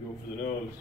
the nose.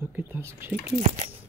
Look at those chickens.